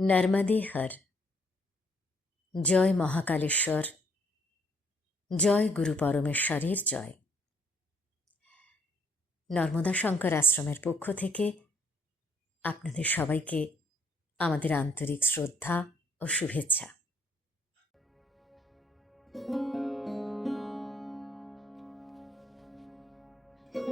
নর্মদে হর। জয় মহাকালেশ্বর। জয় গুরু পরমেশ্বরের জয়। নর্মদা শঙ্কর আশ্রমের পক্ষ থেকে আপনাদের সবাইকে আমাদের আন্তরিক শ্রদ্ধা ও শুভেচ্ছা।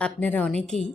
আপনারা অনেকেই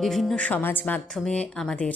বিভিন্ন সমাজ মাধ্যমে আমাদের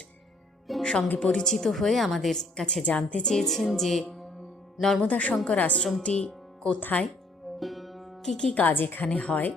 সঙ্গে পরিচিত হয়ে আমাদের কাছে জানতে চেয়েছেন যে নর্মদা শঙ্কর আশ্রমটি কোথায়, কি কি কাজ এখানে হয়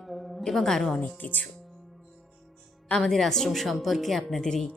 এবং আরও অনেক কিছু। আমাদের আশ্রম সম্পর্কে আপনাদের এই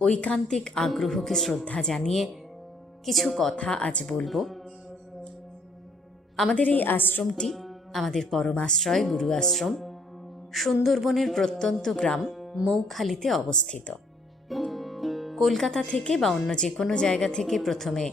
ঐকান্তিক আগ্রহকে শ্রদ্ধা জানিয়ে কিছু কথা আজ বলব। আমাদের এই আশ্রমটি আমাদের পরমাশ্রয় গুরু আশ্রম। সুন্দরবনের প্রত্যন্ত গ্রাম মৌখালিতে অবস্থিত। কলকাতা থেকে বা অন্য যে কোনো জায়গা থেকে প্রথমে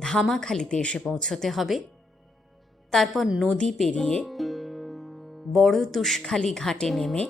ধামাখালিতে এসে পৌঁছতে হবে। তারপর নদী পেরিয়ে বড় তুষখালি ঘাটে নেমে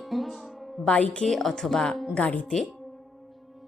বাইকে অথবা গাড়িতে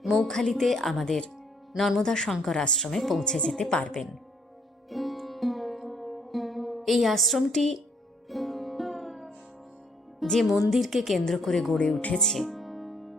মৌখালিতে আমাদের নর্মদা শঙ্কর আশ্রমে পৌঁছে যেতে পারবেন। এই আশ্রমটি যে মন্দিরকে কেন্দ্র করে গড়ে উঠেছে,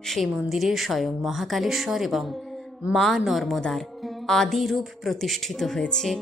সেই মন্দিরে স্বয়ং মহাকালেশ্বর এবং মা নর্মদার আদি রূপ প্রতিষ্ঠিত হয়েছে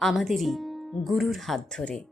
আমাদেরই গুরুর হাত ধরে।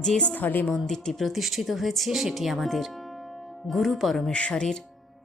যে স্থলে মন্দিরটি প্রতিষ্ঠিত হয়েছে, সেটি আমাদের গুরু পরমেশ্বরের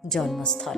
জন্মস্থল।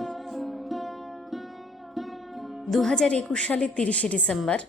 দু হাজার একুশ সালের তিরিশে ডিসেম্বর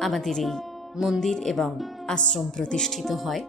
আমাদের এই মন্দির এবং আশ্রম প্রতিষ্ঠিত হয়।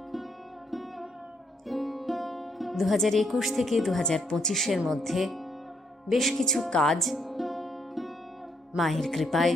দু একুশ থেকে দু হাজার পঁচিশের মধ্যে বেশ কিছু কাজ, মায়ের কৃপায়,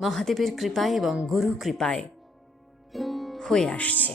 মহাদেবের কৃপায় এবং গুরু কৃপায় হয়ে আসছে।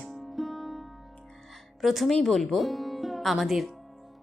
প্রথমেই বলব, আমাদের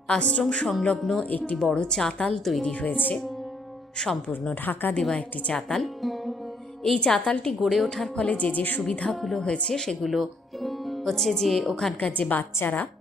আশ্রম সংলগ্ন একটি বড় চাতাল তৈরি হয়েছে। সম্পূর্ণ ঢাকা দেওয়া একটি চাতাল। এই চাতালটি গড়ে ওঠার ফলে যে যে সুবিধাগুলো হয়েছে সেগুলো হচ্ছে যে ওখানকার যে বাচ্চারা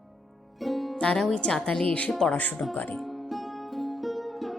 তারা ওই চাতালে এসে পড়াশুনো করে।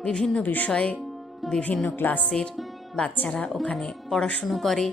বিভিন্ন বিষয়ে বিভিন্ন ক্লাসের বাচ্চারা ওখানে পড়াশুনো করে,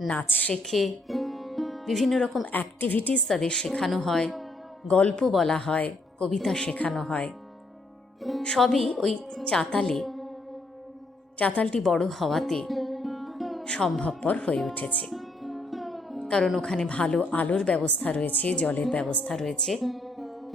নাচ শেখে, বিভিন্ন রকম অ্যাক্টিভিটিস তাদের শেখানো হয়, গল্প বলা হয়, কবিতা শেখানো হয়। সবই ওই চাতালে, চাতালটি বড় হওয়াতে সম্ভবপর হয়ে উঠেছে। কারণ ওখানে ভালো আলোর ব্যবস্থা রয়েছে, জলের ব্যবস্থা রয়েছে।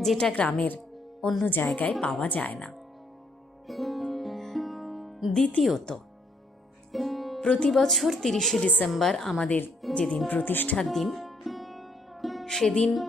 যেটা গ্রামের অন্য জায়গায় পাওয়া যায় না। দ্বিতীয়ত, প্রতি বছর তিরিশে ডিসেম্বর আমাদের যেদিন প্রতিষ্ঠার দিন, সেদিন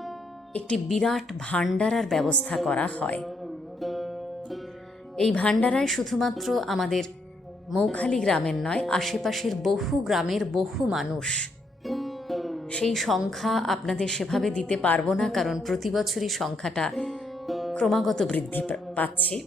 একটি বিরাট ভাণ্ডারার ব্যবস্থা করা হয়। এই ভাণ্ডারায় শুধুমাত্র আমাদের মৌখালি গ্রামের নয়, আশেপাশের বহু গ্রামের বহু মানুষ সেই সংখ্যা আপনাদের সেভাবে দিতে পারব না, কারণ প্রতি বছরই সংখ্যাটা ক্রমাগত বৃদ্ধি পাচ্ছে।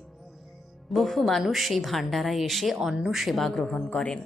বহু মানুষ সেই ভাণ্ডারায় এসে অন্য সেবা গ্রহণ করেন।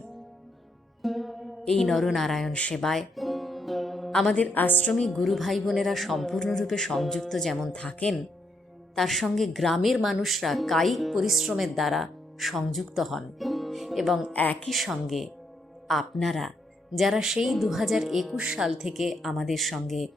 এই নরনারায়ণ সেবায় আমাদের আশ্রমী গুরু ভাই বোনেরা সম্পূর্ণরূপে সংযুক্ত যেমন থাকেন, তার সঙ্গে গ্রামের মানুষরা কায়িক পরিশ্রমের দ্বারা সংযুক্ত হন এবং একই সঙ্গে আপনারা যারা সেই দু সাল থেকে আমাদের সঙ্গে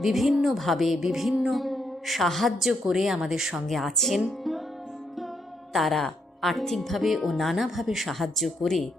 বিভিন্নভাবে বিভিন্ন সাহায্য করে আমাদের সঙ্গে আছেন, তারা আর্থিকভাবে ও নানাভাবে সাহায্য করে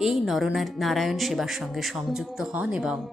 এই নরনার নারায়ণ সেবার সঙ্গে সংযুক্ত হন এবং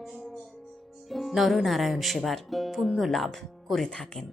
নরনারায়ণ সেবার পুণ্য লাভ করে থাকেন।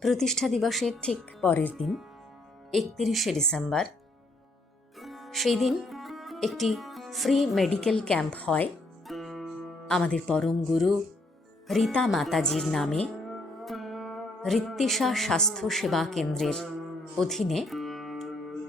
প্রতিষ্ঠা দিবসের ঠিক পরের দিন একত্রিশে ডিসেম্বর। সেই দিন একটি ফ্রি মেডিকেল ক্যাম্প হয়। আমাদের পরম গুরু রীতা মাতাজির নামে ঋত্বিষা স্বাস্থ্য সেবা কেন্দ্রের অধীনে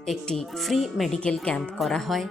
একটি ফ্রি মেডিকেল ক্যাম্প করা হয়।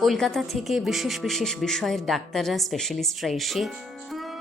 কলকাতা থেকে বিশেষ বিশেষ বিষয়ের ডাক্তাররা স্পেশালিস্টরা এসে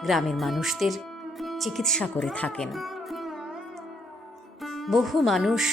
গ্রামের মানুষদের চিকিৎসা করে থাকেন। বহু মানুষ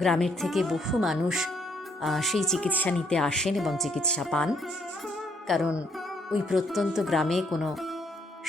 গ্রামের থেকে বহু মানুষ সেই চিকিৎসা নিতে আসেন এবং চিকিৎসা পান। কারণ ওই প্রত্যন্ত গ্রামে কোনো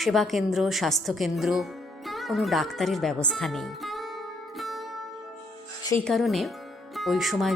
সেবাকেন্দ্র স্বাস্থ্যকেন্দ্র কোনো ডাক্তারের ব্যবস্থা নেই। সেই কারণে ওই সময়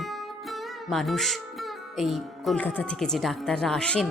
মানুষ এই কলকাতা থেকে যে ডাক্তাররা আসেন,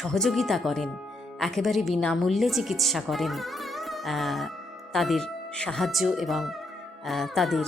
সহযোগিতা করেন, একেবারে বিনামূল্যে চিকিৎসা করেন তাদের সাহায্য এবং তাদের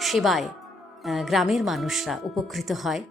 সেবায় গ্রামের মানুষরা উপকৃত হয়।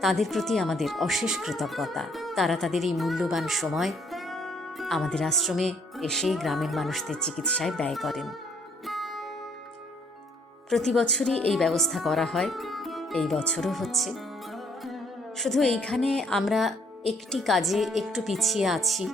তাদের প্রতি আমাদের অশেষ কৃতজ্ঞতা। তারা তাদের এই মূল্যবান সময় আমাদের আশ্রমে এসে গ্রামের মানুষদের চিকিৎসায় ব্যয় করেন। প্রতি বছরই এই ব্যবস্থা করা হয়। এই বছরও হচ্ছে। শুধু এইখানে আমরা একটি কাজে একটু পিছিয়ে আছি।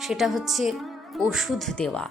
সেটা হচ্ছে ওষুধ দেওয়া।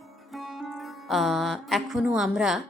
এখনও আমরা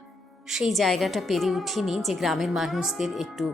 সেই জায়গাটা পেরে উঠিনি যে গ্রামের মানুষদের একটু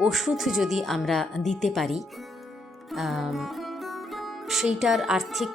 ওষুধ যদি আমরা দিতে পারি। সেইটার আর্থিক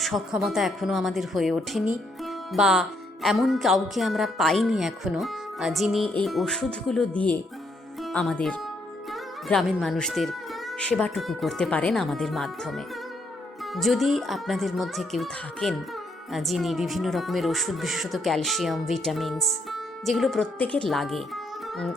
সক্ষমতা এখনও আমাদের হয়ে ওঠেনি বা এমন কাউকে আমরা পাইনি এখনও যিনি এই ওষুধগুলো দিয়ে আমাদের গ্রামের মানুষদের সেবাটুকু করতে পারেন আমাদের মাধ্যমে। যদি আপনাদের মধ্যে কেউ থাকেন যিনি বিভিন্ন রকমের ওষুধ বিশেষত ক্যালসিয়াম, ভিটামিনস, যেগুলো প্রত্যেকের লাগে।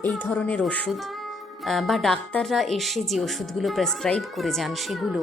এই ধরনের ওষুধ বা ডাক্তাররা এসে যে ওষুধগুলো প্রেসক্রাইব করে যান, সেগুলো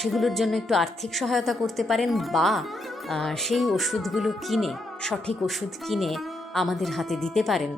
সেগুলোর জন্য একটু আর্থিক সহায়তা করতে পারেন বা সেই ওষুধগুলো কিনে, সঠিক ওষুধ কিনে আমাদের হাতে দিতে পারেন।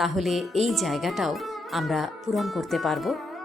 তাহলে এই জায়গাটাও আমরা পূরণ করতে পারব।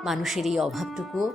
মানুষের এই অভাবটুকুও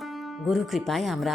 গুরু কৃপায় আমরা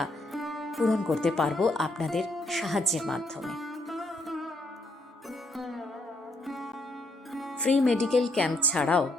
পূরণ করতে পারব আপনাদের সাহায্যের মাধ্যমে। ফ্রি মেডিকেল ক্যাম্প ছাড়াও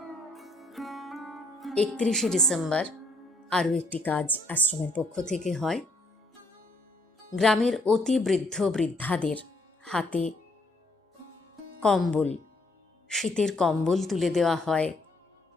একত্রিশে ডিসেম্বর আরও একটি কাজ আশ্রমের পক্ষ থেকে হয়। গ্রামের অতি বৃদ্ধ বৃদ্ধাদের হাতে কম্বল, শীতের কম্বল তুলে দেওয়া হয়,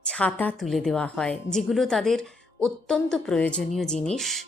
ছাতা তুলে দেওয়া হয়, যেগুলো তাদের অত্যন্ত প্রয়োজনীয় জিনিস।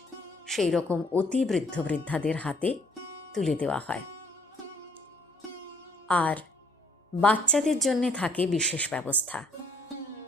সেই রকম অতি বৃদ্ধ বৃদ্ধাদের হাতে তুলে দেওয়া হয়। আর বাচ্চাদের জন্য থাকে বিশেষ ব্যবস্থা।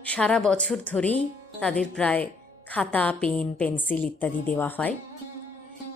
সারা বছর ধরেই তাদের প্রায় খাতা, পেন, পেন্সিল ইত্যাদি দেওয়া হয়।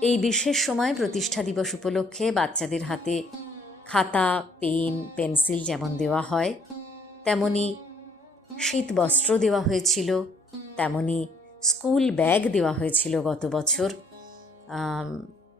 এই বিশেষ সময় প্রতিষ্ঠা দিবস উপলক্ষে বাচ্চাদের হাতে খাতা, পেন, পেন্সিল যেমন দেওয়া হয়, তেমনি শীত বস্ত্র দেওয়া হয়েছিল, তেমনি স্কুল ব্যাগ দেওয়া হয়েছিল গত বছর।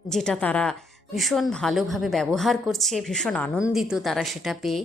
যেটা তারা ভীষণ ভালোভাবে ব্যবহার করছে, ভীষণ আনন্দিত তারা সেটা পেয়ে।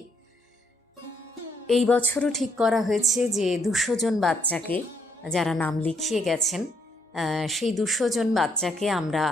এই বছরও ঠিক করা হয়েছে যে দুশো জন বাচ্চাকে যারা নাম লিখিয়ে গেছেন সেই দুশো জন বাচ্চাকে আমরা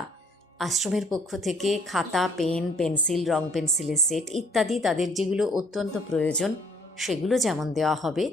আশ্রমের পক্ষ থেকে খাতা, পেন, পেন্সিল, রং পেন্সিলের সেট ইত্যাদি, তাদের যেগুলো অত্যন্ত প্রয়োজন, সেগুলো যেমন দেওয়া হবে।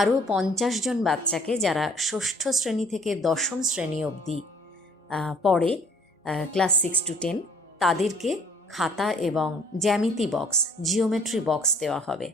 আরও পঞ্চাশ জন বাচ্চাকে যারা ষষ্ঠ শ্রেণি থেকে দশম শ্রেণি অবধি পড়ে ক্লাস সিক্স টু টেন তাদেরকে খাতা এবং জ্যামিতি বক্স জিওমেট্রি বক্স দেওয়া হবে।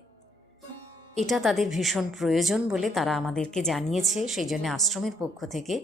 এটা তাদের ভীষণ প্রয়োজন বলে তারা আমাদেরকে জানিয়েছে, সেই জন্য আশ্রমের পক্ষ থেকে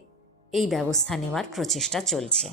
এই ব্যবস্থা নেওয়ার প্রচেষ্টা চলছে।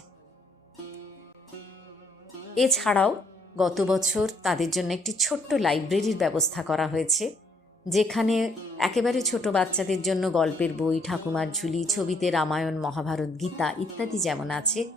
এছাড়াও গত বছর তাদের জন্য একটি ছোট্ট লাইব্রেরির ব্যবস্থা করা হয়েছে। যেখানে একেবারে ছোট বাচ্চাদের জন্য গল্পের বই, ঠাকুমার ঝুলি, ছবিতে রামায়ণ, মহাভারত, গীতা ইত্যাদি যেমন আছে,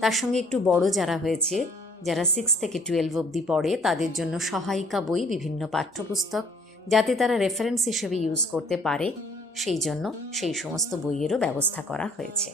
তার সঙ্গে একটু বড় যারা হয়েছে, যারা সিক্স থেকে টুয়েলভ অবধি পড়ে, তাদের জন্য সহায়িকা বই, বিভিন্ন পাঠ্যপুস্তক, যাতে তারা রেফারেন্স হিসেবে ইউজ করতে পারে, সেই জন্য সেই সমস্ত বইয়েরও ব্যবস্থা করা হয়েছে।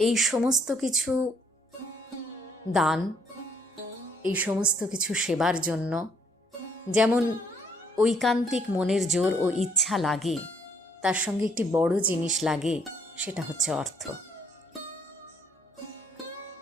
এই সমস্ত কিছু দান, এই সমস্ত কিছু সেবার জন্য যেমন ঐকান্তিক মনের জোর ও ইচ্ছা লাগে, তার সঙ্গে একটি বড় জিনিস লাগে, সেটা হচ্ছে অর্থ।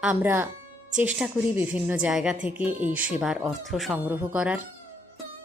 আমরা চেষ্টা করি বিভিন্ন জায়গা থেকে এই সেবার অর্থ সংগ্রহ করার।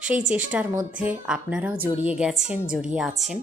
সেই চেষ্টার মধ্যে আপনারাও জড়িয়ে গেছেন, জড়িয়ে আছেন।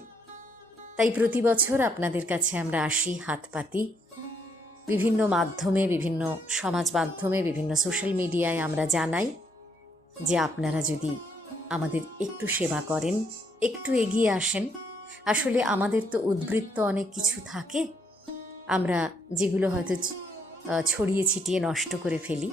তাই প্রতি বছর আপনাদের কাছে আমরা আসি হাত পাতি বিভিন্ন মাধ্যমে, বিভিন্ন সমাজ মাধ্যমে, বিভিন্ন সোশ্যাল মিডিয়ায় আমরা জানাই যে আপনারা যদি আমাদের একটু সেবা করেন, একটু এগিয়ে আসেন। আসলে আমাদের তো উদ্বৃত্ত অনেক কিছু থাকে। আমরা যেগুলো হয়তো ছড়িয়ে ছিটিয়ে নষ্ট করে ফেলি।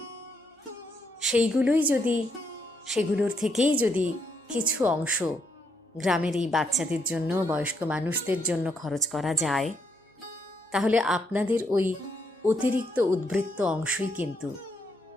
সেইগুলোই যদি, সেগুলোর থেকেই যদি কিছু অংশ গ্রামের এই বাচ্চাদের জন্য, বয়স্ক মানুষদের জন্য খরচ করা যায়, তাহলে আপনাদের ওই অতিরিক্ত উদ্বৃত্ত অংশই কিন্তু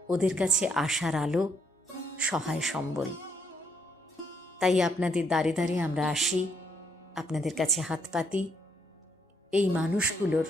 ওদের কাছে আসার আলো সহায় সম্বল। তাই আপনাদের দাঁড়ে দাঁড়ে আমরা আসি, আপনাদের কাছে হাত পাতি। এই মানুষগুলোর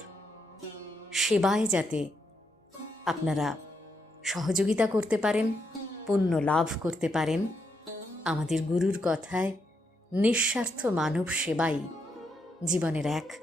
সেবায় যাতে আপনারা সহযোগিতা করতে পারেন, পুণ্য লাভ করতে পারেন, আমাদের গুরুর কথায় নিঃস্বার্থ মানব সেবাই জীবনের এক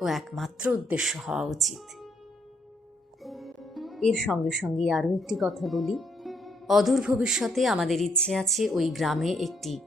ও একমাত্র উদ্দেশ্য হওয়া উচিত। এর সঙ্গে সঙ্গে আরও একটি কথা বলি। অদূর ভবিষ্যতে আমাদের ইচ্ছে আছে ওই গ্রামে একটি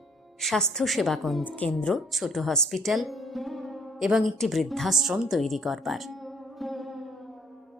স্বাস্থ্যসেবা কন- কেন্দ্র ছোট হসপিটাল এবং একটি বৃদ্ধাশ্রম তৈরি করবার।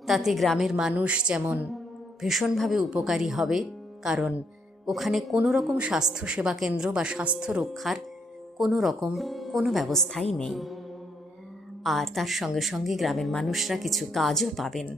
তাতে গ্রামের মানুষ যেমন ভীষণভাবে উপকারী হবে, কারণ ওখানে কোনো রকম স্বাস্থ্যসেবা কেন্দ্র বা স্বাস্থ্য রক্ষার কোনো রকম কোনো ব্যবস্থাই নেই। আর তার সঙ্গে সঙ্গে গ্রামের মানুষরা কিছু কাজও পাবেন।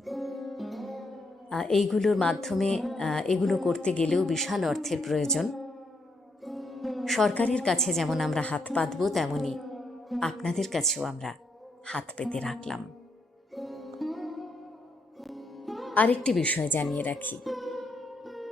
এইগুলোর মাধ্যমে এগুলো করতে গেলেও বিশাল অর্থের প্রয়োজন। সরকারের কাছে যেমন আমরা হাত পাতব, তেমনি আপনাদের কাছেও আমরা হাত পেতে রাখলাম। আরেকটি বিষয় জানিয়ে রাখি।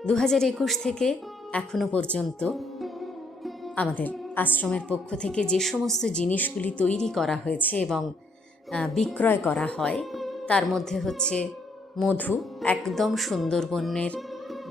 দু হাজার একুশ থেকে এখনও পর্যন্ত আমাদের আশ্রমের পক্ষ থেকে যে সমস্ত জিনিসগুলি তৈরি করা হয়েছে এবং বিক্রয় করা হয়, তার মধ্যে হচ্ছে মধু, একদম সুন্দরবনের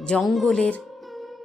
জঙ্গলের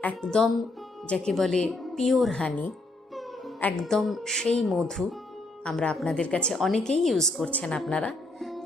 একদম যাকে বলে পিওর হানি, একদম সেই মধু আমরা আপনাদের কাছে অনেকেই ইউজ করছেন আপনারা।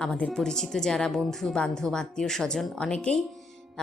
আমাদের পরিচিত যারা বন্ধু, বান্ধব, আত্মীয় স্বজন অনেকেই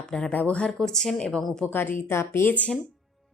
আপনারা ব্যবহার করছেন এবং উপকারিতা পেয়েছেন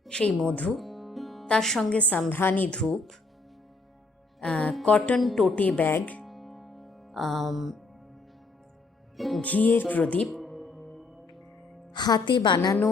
সেই মধু। তার সঙ্গে সাম্ভ্রানি ধূপ কটন টোটে ব্যাগ ঘিয়ের প্রদীপ, হাতে বানানো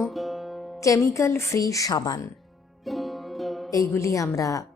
কেমিক্যাল ফ্রি সাবান। এইগুলি আমরা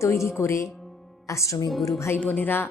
তৈরি করে আশ্রমিক গুরু ভাই বোনেরা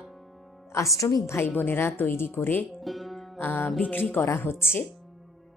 আশ্রমিক ভাই বোনেরা তৈরি করে বিক্রি করা হচ্ছে।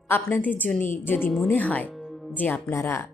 আপনাদের জন্য যদি মনে হয় যে আপনারা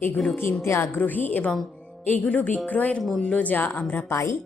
এগুলো কিনতে আগ্রহী এবং এইগুলো বিক্রয়ের মূল্য যা আমরা পাই,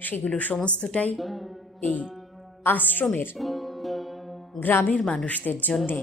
সেগুলো সমস্তটাই এই আশ্রমের গ্রামের মানুষদের জন্যে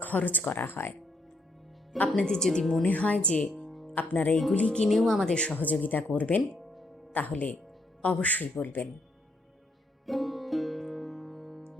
খরচ করা হয়। আপনাদের যদি মনে হয় যে আপনারা এগুলি কিনেও আমাদের সহযোগিতা করবেন, তাহলে অবশ্যই বলবেন।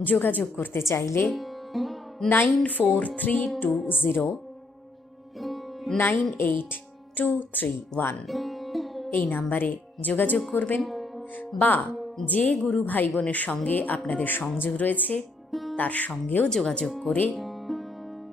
যোগাযোগ করতে চাইলে nine four three two zero, nine eight two three one এই নাম্বারে যোগাযোগ করবেন বা যে গুরু ভাই বোনের সঙ্গে আপনাদের সংযোগ রয়েছে, তার সঙ্গেও যোগাযোগ করে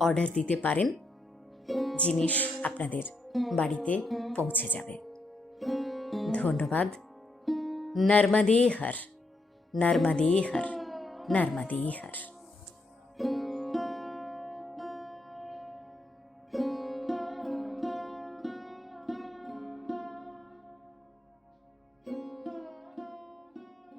অর্ডার দিতে পারেন জিনিস আপনাদের বাড়িতে পৌঁছে যাবে। ধন্যবাদ। নর্মদে হর। নর্মদে হর। নর্মদে হর।